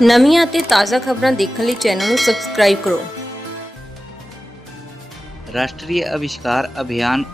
ਨਵੀਆਂ ਅਤੇ ਤਾਜ਼ਾ ਖਬਰਾਂ ਦੇਖਣ ਲਈ ਚੈਨਲ ਨੂੰ ਸਬਸਕ੍ਰਾਈਬ ਕਰੋ। ਰਾਸ਼ਟਰੀ ਅਵਿਸ਼ਕਾਰ ਅਭਿਆਨ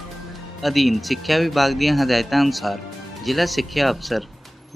ਅਧੀਨ ਸਿੱਖਿਆ ਵਿਭਾਗ ਦੀਆਂ ਹਦਾਇਤਾਂ ਅਨੁਸਾਰ ਜ਼ਿਲ੍ਹਾ ਸਿੱਖਿਆ ਅਫਸਰ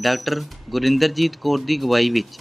ਡਾਕਟਰ ਗੁਰਿੰਦਰਜੀਤ ਕੌਰ ਦੀ ਅਗਵਾਈ ਵਿੱਚ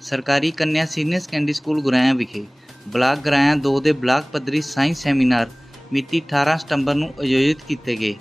ਸਰਕਾਰੀ ਕੰਨਿਆ ਸੀਨੀਅਰ ਸੈਕੰਡਰੀ ਸਕੂਲ ਗੁਰਾਇਆ ਵਿਖੇ ਬਲਾਕ ਗੁਰਾਇਆ 2 ਦੇ ਬਲਾਕ ਪੱਧਰੀ ਸਾਇੰਸ ਸੈਮੀਨਾਰ ਮਿਤੀ 18 ਸਤੰਬਰ ਨੂੰ ਆਯੋਜਿਤ ਕੀਤੇ ਗਏ।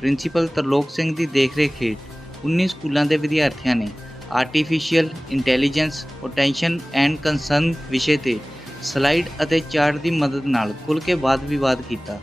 ਪ੍ਰਿੰਸੀਪਲ ਤਰਲੋਕ ਸਿੰਘ ਦੀ ਦੇਖਰੇਖ ਹੇਠ 19 ਸਕੂਲਾਂ ਦੇ ਵਿਦਿਆਰਥੀਆਂ ਨੇ artificial intelligence potential and concern ਵਿਸ਼ੇ ਤੇ ਸਲਾਈਡ ਅਤੇ ਚਾਰਟ ਦੀ ਮਦਦ ਨਾਲ ਖੁੱਲ੍ਹ ਕੇ ਵਾਦ ਵਿਵਾਦ ਕੀਤਾ।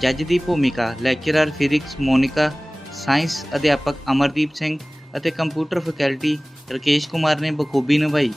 ਜੱਜ ਦੀ ਭੂਮਿਕਾ ਲੈਕਚਰਰ ਫਿਜ਼ਿਕਸ ਮੋਨਿਕਾ ਸਾਇੰਸ ਅਧਿਆਪਕ ਅਮਰਦੀਪ ਸਿੰਘ ਅਤੇ ਕੰਪਿਊਟਰ ਫੈਕਲਟੀ ਰਕੇਸ਼ ਕੁਮਾਰ ਨੇ ਬਖੂਬੀ ਨਿਭਾਈ।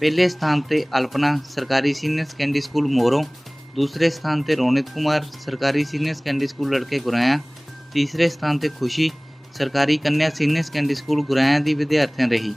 ਪਹਿਲੇ ਸਥਾਨ ਤੇ ਅਲਪਨਾ, ਸਰਕਾਰੀ ਸੀਨੀਅਰ ਸੈਕੰਡਰੀ ਸਕੂਲ ਮੋਰੋਂ, ਦੂਸਰੇ ਸਥਾਨ ਤੇ ਰੋਨਿਤ ਕੁਮਾਰ, ਸਰਕਾਰੀ ਸੀਨੀਅਰ ਸੈਕੰਡਰੀ ਸਕੂਲ ਲੜਕੇ ਗੁਰਾਇਆ, ਤੀਸਰੇ ਸਥਾਨ ਤੇ ਖੁਸ਼ੀ ਸਰਕਾਰੀ ਕੰਨਿਆ ਸੀਨੀਅਰ ਸੈਕੰਡਰੀ ਸਕੂਲ ਗੁਰਾਇਆ ਦੀ ਵਿਦਿਆਰਥਣ ਰਹੀ।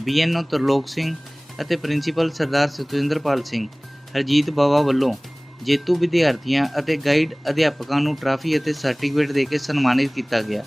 ਬੀਐਨਓ ਤਰਲੋਕ ਸਿੰਘ ਅਤੇ ਪ੍ਰਿੰਸੀਪਲ ਸਰਦਾਰ ਸਤਵਿੰਦਰਪਾਲ ਸਿੰਘ, ਹਰਜੀਤ ਬਾਵਾ ਵੱਲੋਂ ਜੇਤੂ ਵਿਦਿਆਰਥੀਆਂ ਅਤੇ ਗਾਈਡ ਅਧਿਆਪਕਾਂ ਨੂੰ ਟਰਾਫੀ ਅਤੇ ਸਰਟੀਫਿਕੇਟ ਦੇ ਕੇ ਸਨਮਾਨਿਤ ਕੀਤਾ ਗਿਆ।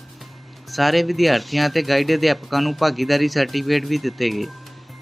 ਸਾਰੇ ਵਿਦਿਆਰਥੀਆਂ ਅਤੇ ਗਾਈਡ ਅਧਿਆਪਕਾਂ ਨੂੰ ਭਾਗੀਦਾਰੀ ਸਰਟੀਫਿਕੇਟ ਵੀ ਦਿੱਤੇ ਗਏ।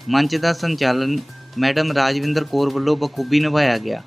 ਮੰਚ ਦਾ ਸੰਚਾਲਨ ਮੈਡਮ ਰਾਜਵਿੰਦਰ ਕੌਰ ਵੱਲੋਂ ਬਖੂਬੀ ਨਿਭਾਇਆ ਗਿਆ।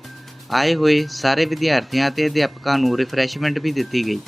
ਆਏ ਹੋਏ ਸਾਰੇ ਵਿਦਿਆਰਥੀਆਂ ਅਤੇ ਅਧਿਆਪਕਾਂ ਨੂੰ ਰਿਫਰੈਸ਼ਮੈਂਟ ਵੀ ਦਿੱਤੀ ਗਈ।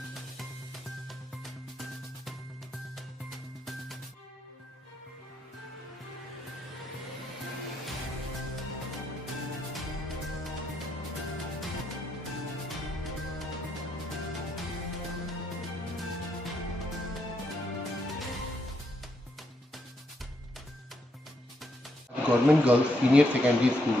Government girls senior secondary school,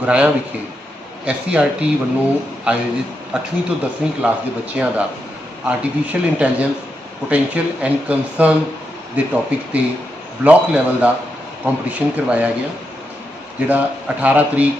Guraya ਵਿਖੇ ਐਸਸੀਆਰਟੀ ਵੱਲੋਂ ਆਯੋਜਿਤ 8ਵੀਂ ਤੋਂ 10ਵੀਂ ਕਲਾਸ ਦੇ ਬੱਚਿਆਂ ਦਾ artificial intelligence potential and concern ਦੇ ਟੌਪਿਕ ਤੇ ਬਲਾਕ ਲੈਵਲ ਦਾ ਕੰਪੀਟੀਸ਼ਨ ਕਰਵਾਇਆ ਗਿਆ, ਜਿਹੜਾ 18 ਤਰੀਕ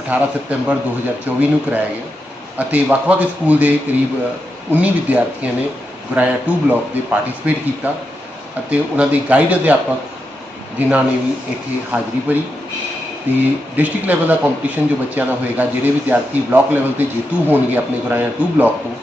18 ਸਤੰਬਰ 2024 ਨੂੰ ਕਰਾਇਆ ਗਿਆ ਅਤੇ ਵੱਖ-ਵੱਖ ਸਕੂਲ ਦੇ ਕਰੀਬ 19 ਵਿਦਿਆਰਥੀਆਂ ਨੇ ਗੁਰਾਇਆ 2 ਬਲਾਕ ਦੇ ਪਾਰਟਿਸਿਪੇਟ ਕੀਤਾ ਅਤੇ ਉਹਨਾਂ ਦੇ ਗਾਈਡ ਅਧਿਆਪਕ ਜਿਨ੍ਹਾਂ ਨੇ ਵੀ ਇੱਥੇ ਹਾਜ਼ਰੀ ਭਰੀ। ਤੇ ਡਿਸਟ੍ਰਿਕਟ ਲੈਵਲ ਦਾ ਕੰਪੀਟੀਸ਼ਨ ਜੋ ਬੱਚਿਆਂ ਦਾ ਹੋਏਗਾ, ਜਿਹੜੇ ਵਿਦਿਆਰਥੀ ਬਲਾਕ ਲੈਵਲ ਤੇ ਜੇਤੂ ਹੋਣਗੇ ਆਪਣੇ ਗੁਰਾਇਆ 2 ਬਲਾਕ ਤੋਂ,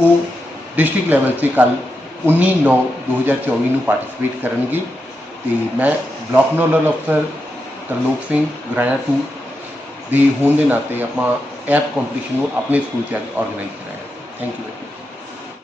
ਉਹ ਡਿਸਟ੍ਰਿਕਟ ਲੈਵਲ 'ਤੇ ਕੱਲ 19 9 2024 ਨੂੰ ਪਾਰਟਿਸਿਪੇਟ ਕਰਨਗੇ। ਤੇ ਮੈਂ ਬਲਾਕ ਨੋਡਲ ਅਫਸਰ ਤਰਲੋਕ ਸਿੰਘ, ਗੁਰਾਇਆ 2 ਦੇ ਹੋਣ ਦੇ ਨਾਤੇ ਆਪਾਂ ਐਪ ਕੰਪੀਟੀਸ਼ਨ ਨੂੰ ਆਪਣੇ ਸਕੂਲ 'ਚ ਅੱਜ ਆਰਗੇਨਾਈਜ਼ ਕਰਾਇਆ ਥੈਂਕ ਯੂ